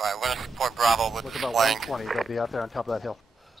Alright, we're gonna support Bravo with Look the about flank. 120. They'll be out there on top of that hill.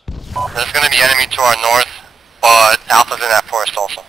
There's gonna be enemy to our north, but Alpha's in that forest also.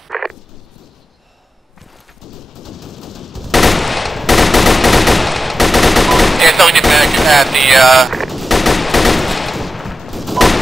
Yeah, so we need medic at the, uh...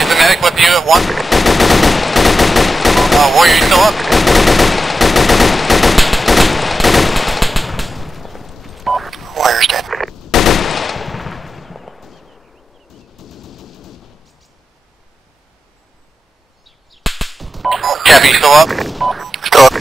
Is the medic with you at one? Uh, Warrior, you still up? Warrior's dead. You still up? Still up.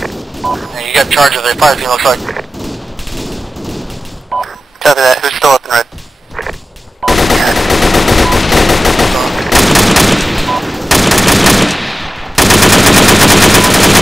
Yeah, you got charge of the fire team, looks like. Copy that. Who's still up in red?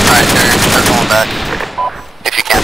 Alright, there. Start going back. If you can.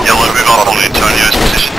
Me move up on Antonio's position.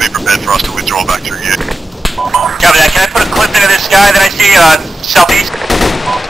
Be prepared for us to withdraw back through you. Copy that. Can I put a clip into this guy that I see, uh, southeast?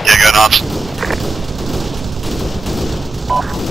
Yeah, go nuts.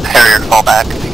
Harrier, fall back if you.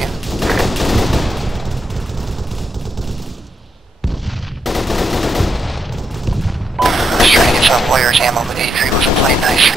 I was trying to get some Warriors ammo, but A3 wasn't playing nice.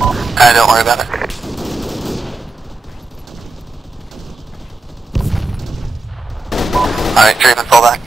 Uh, don't worry about it. Alright, Draven, fall back.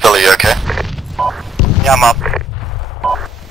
Philly, you okay? Yeah, I'm up.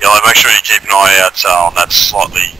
Like, make sure you keep an eye out uh, on that slightly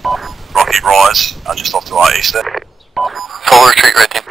rocky rise uh, just off to our east there. Full retreat, red team.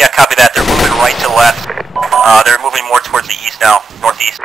Yeah, copy that. They're moving right to left. Uh, they're moving more towards the east now, northeast.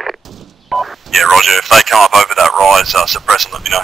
Yeah, roger. If they come up over that rise, uh, suppress and let me know.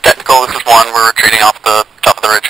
Technical, this is one. We're retreating off the top of the ridge.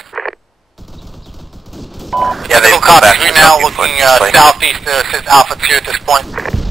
Yeah, they Technical come back. We're now looking uh, southeast to assist Alpha 2 at this point.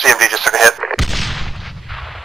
CMD just took a hit.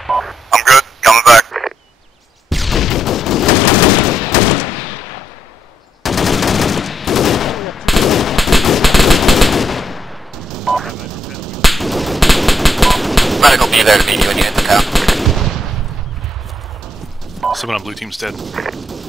I'm good. Coming back. Medical be there to meet you when you hit the town. Someone on blue team's dead.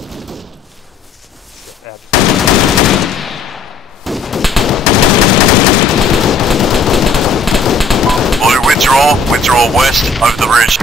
Blue, withdraw. Withdraw west over the ridge.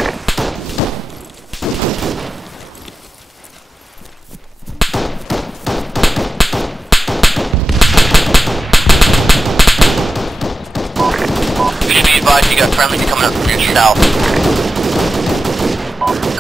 If you need advice, you got friendly coming up from your south.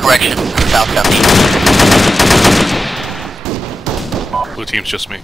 Correction, south southeast. Blue team's just me.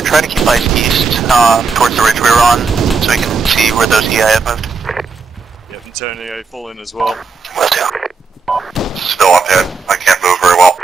Harrier, try to keep ice east, uh, towards the ridge we were on, so we can see where those EIF moved. Yeah, Antonio fall in as well. Will do. Still up ahead. I can't move very well.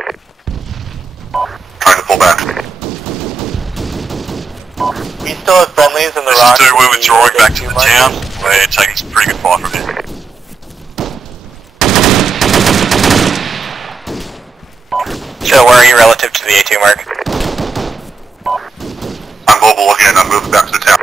Trying to pull back. We still have friendlies in the This is two, we're withdrawing back to the town. We're taking some pretty good fire from here. So where are you relative to the A2 mark? I'm mobile again. I'm moving back to the town.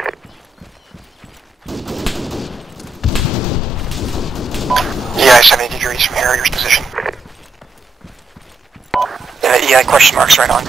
Yeah, 70 degrees from Harrier's position. Yeah, yeah, question marks right on.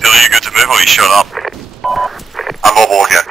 Billy, you good to move or you shut up? I'm mobile again.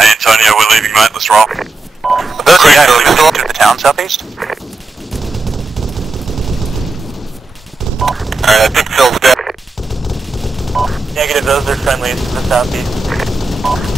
Hey Antonio, we're leaving mate, let's roll. Those are actually still to the town southeast? Alright, I think Phil's dead. Negative, those are friendlies to the southeast.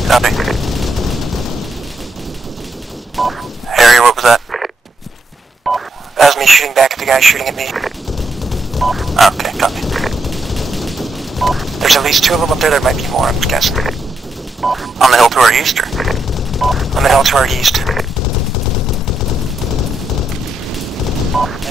Copy. Harry, what was that? That was me shooting back at the guy shooting at me. Okay, copy. There's at least two of them up there, there might be more, I'm guessing. On the hill to our east, or? On the hill to our east.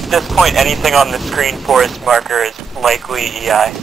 At this point, anything on the screen forest marker is likely EI.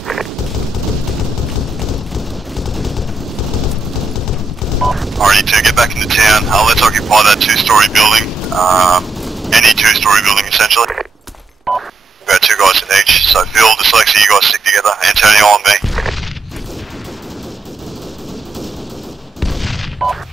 Already two, get back into town. Uh, let's occupy that two-story building. Um, any two-story building, essentially. We've got two guys in each. So Phil, Dslyecxi, you guys stick together. Antonio on me.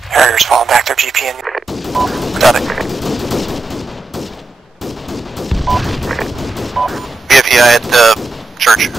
Harrier's fine. EI at the church.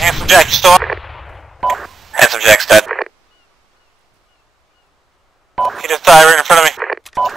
Handsome Jack, you still up? Handsome Jack's dead. He just died right in front of me.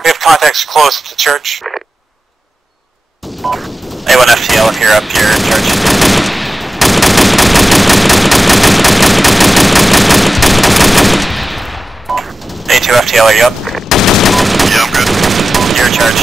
We have contacts close to the church. A1 FTL if you're up here at church. A2 FTL, are you up? Yeah, I'm good. You're in charge.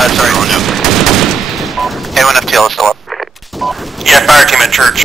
Uh, sorry. A1 FTL is still up. Yeah, fire team at church.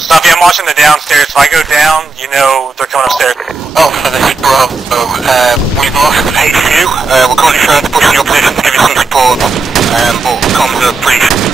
Stuffy, I'm watching the downstairs. If I go down, you know they're coming upstairs. Oh, so this is Bravo. Uh, we've lost HQ. Uh, we're currently trying to push in your position to give you some support, um, but comms are pretty...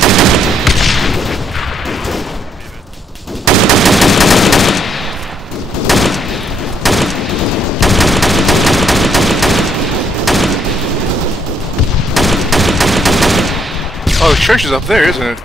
Oh, the church is up there, isn't it?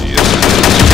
Yes, it is.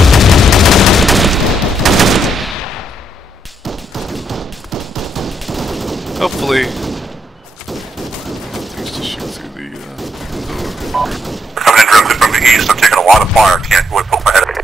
Hopefully, things to shoot through the uh, door. Coming in directly from the east, I'm taking a lot of fire. Can't really put my head in.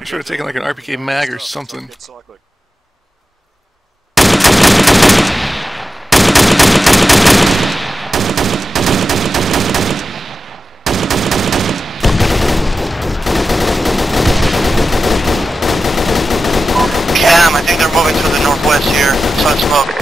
You should have taken like an RPK mag or something. Cam, I think they're moving to the northwest here. Sun smoke.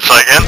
Say again?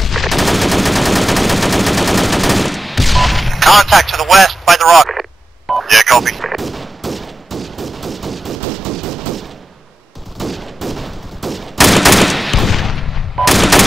Contact to the west by the rock. Yeah, copy.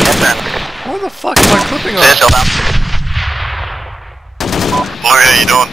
Yes, man. What the I on? still. Blue, how you doing?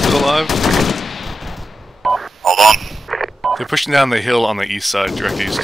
Still alive? Hold on. They're pushing down the hill on the east side, direct east.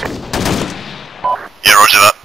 Yeah, roger that.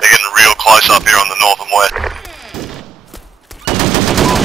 They're getting real close up here on the north and west.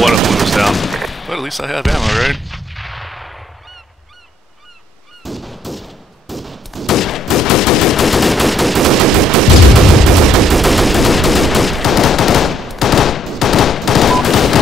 One of them was down. But at least I have ammo, right?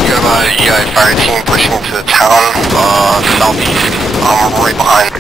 You have a EI fire team pushing into the town, uh, southeast. I'm right behind.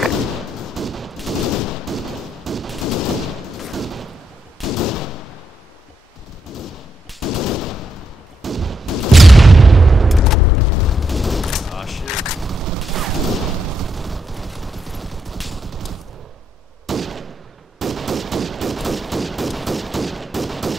Ah, shit.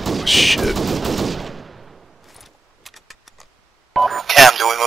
Oh, shit.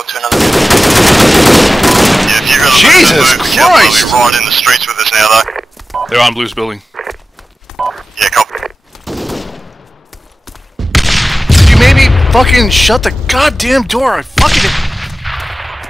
Cam, move to another? Yeah, if you're gonna Jesus move, the Captain will Christ! right in the streets with us now, though. They're on Blue's building. Yeah, copy. Could you maybe fucking shut the goddamn door? I fucking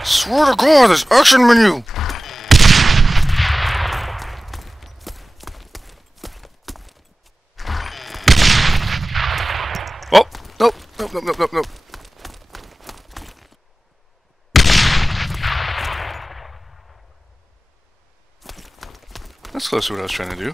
swear to God, this action menu. Oh, nope, nope, nope, nope, nope. That's close to what I was trying to do.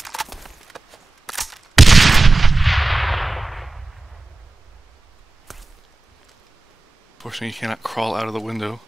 Fortunately, you cannot crawl out of the window.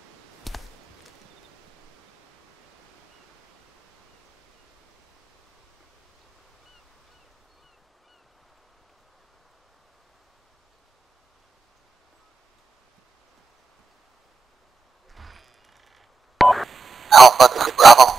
Alpha, this is Bravo.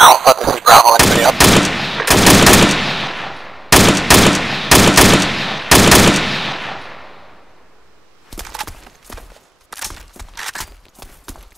Alpha, this is Bravo. Anybody up?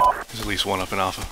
There's at least one up in Alpha.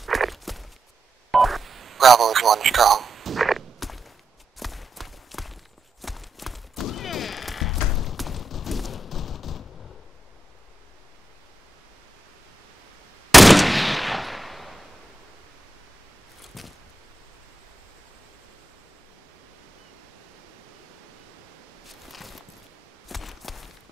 Bravo is one strong.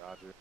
Roger.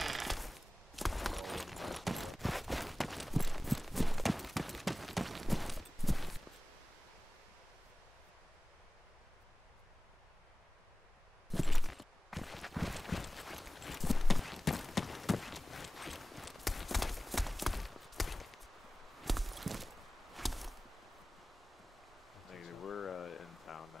Negative. We're uh, in town now.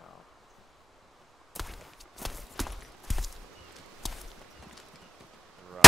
Right.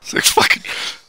It's like fucking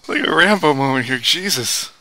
like Rambo moment here. Jesus.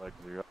Like zero.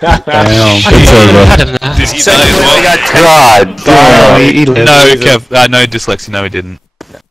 Damn, it's over. Did he die as well? God damn. No, Kev, uh, no Dslyecxi, no he didn't.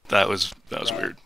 That was that was weird.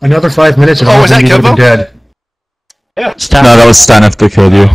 Another five minutes and Oh, I was that think he would have been Kimbo? dead. No, that was Stanif that killed you.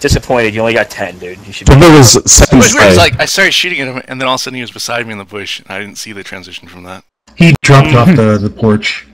Disappointed, you only got 10, dude. You should Kimbo was It was weird. It's straight. like I started shooting at him, and then all of a sudden he was beside me in the bush, and I didn't see the transition from that. He dropped off the, the porch.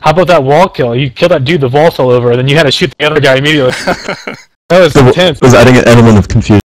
How about that wall kill? You killed that dude, the wall fell over, and then you had to shoot the other guy immediately. that was It intense. was adding an element of confusion.